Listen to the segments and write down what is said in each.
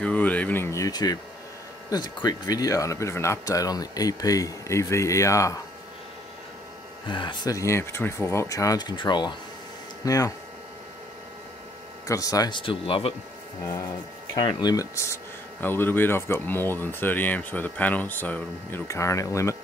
Good evening YouTube. Just a quick video and a bit of an update on the EP EVER uh, 30 amp 24 volt charge controller. Now, gotta say, still love it. Uh, current limits a little bit. I've got more than 30 amps worth of panels, so it'll, it'll current limit.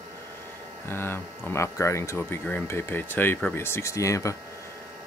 Um, I'm upgrading to a bigger MPPT, probably a 60 amper,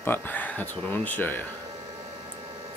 but that's what I want to show you.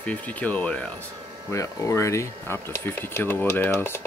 50 kilowatt hours. We are already up to 50 kilowatt hours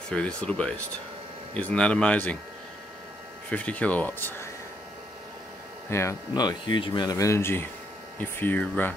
through this little beast. Isn't that amazing? 50 kilowatts. Now, not a huge amount of energy if you're uh,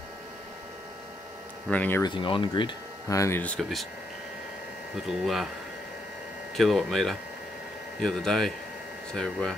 running everything on grid. I only just got this little uh, kilowatt meter the other day. So uh,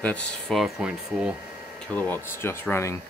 that's 5.4 kilowatts just running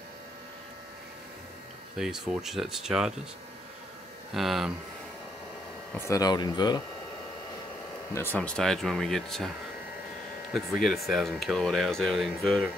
these four sets chargers um, off that old inverter. And at some stage when we get, look if we get a thousand kilowatt hours out of the inverter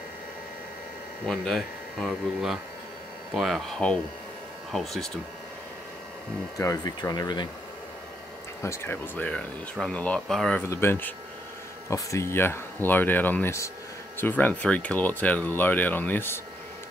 one day, I will uh, buy a whole whole system. And go Victron on everything. Those cables there, and just run the light bar over the bench off the uh, loadout on this. So we've run 3 kilowatts out of the loadout on this.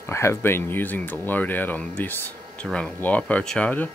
I have been using the loadout on this to run a LiPo charger.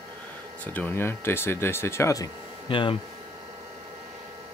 So doing, you know, DC DC charging. Um,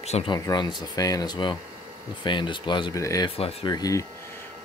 sometimes runs the fan as well. The fan just blows a bit of airflow through here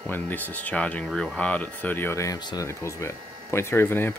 when this is charging real hard at 30 odd amps. I think it pulls about 0.3 of an amp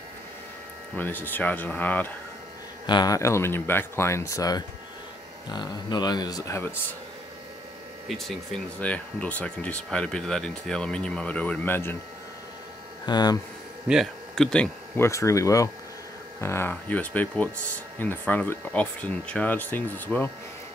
when this is charging hard. Uh, aluminium backplane, so uh, not only does it have its heatsink fins there, it also can dissipate a bit of that into the aluminium of it, I would imagine. Um, yeah, good thing. Works really well. Uh, USB ports in the front of it often charge things as well,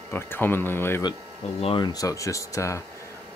but I commonly leave it alone, so it's just uh,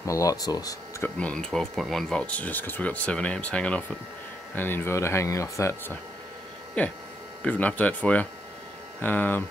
my light source. It's got more than 12.1 volts just because we've got 7 amps hanging off it and an inverter hanging off that. So, yeah, bit of an update for you. Um,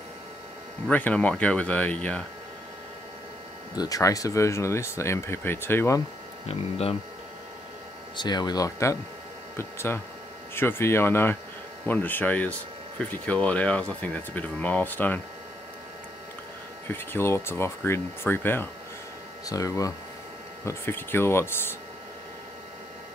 reckon I might go with a uh, the tracer version of this, the MPPT one, and um, see how we like that. But uh, short video I know, wanted to show you is 50 kilowatt hours, I think that's a bit of a milestone. 50 kilowatts of off-grid free power. So, uh, but 50 kilowatts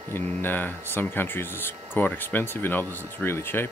in uh, some countries is quite expensive, in others it's really cheap.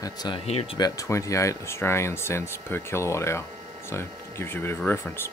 That's, uh, here it's about 28 Australian cents per kilowatt hour, so it gives you a bit of a reference.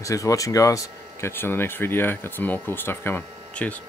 Thanks for watching guys, catch you on the next video, got some more cool stuff coming. Cheers.